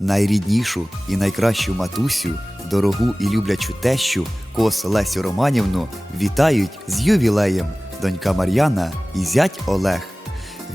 найріднішу і найкращу матусю, дорогу і люблячу тещу кос Лесю Романівну вітають з ювілеєм донька Мар'яна і зять Олег.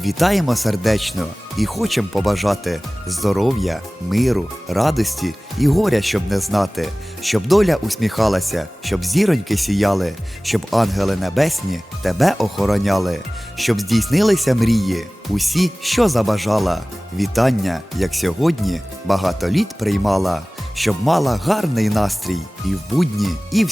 Вітаємо сердечно і хочемо побажати здоров'я, миру, радості і горя, щоб не знати, щоб доля усміхалася, щоб зіроньки сіяли, щоб ангели небесні тебе охороняли, щоб здійснилися мрії, усі, що забажала. Вітання, як сьогодні, багато літ приймала, щоб мала гарний настрій і в будні, і в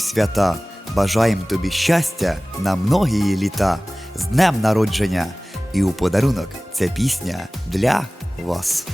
свята. Бажаєм тобі щастя на многії літа, з днем народження! І у подарунок ця пісня для вас.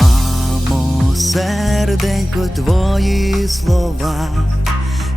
Мамо, серденько, твої слова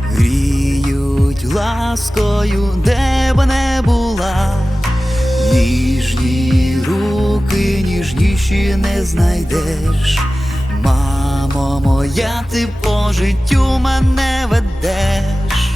гріють ласкою, де б не була. Ніжні руки, не знайдеш. Мамо моя, ти по життю мене ведеш.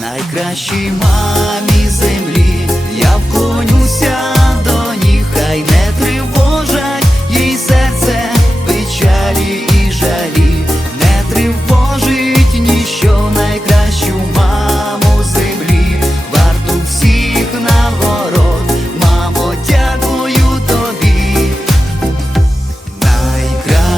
Найкращій мамі землі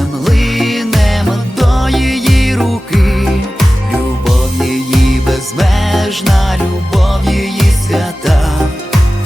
серцем до її руки, любов її безмежна, любов її свята,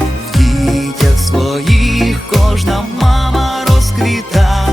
в дітях своїх кожна мама розквіта.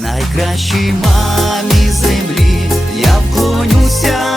Найкращій мамі землі я вклонюся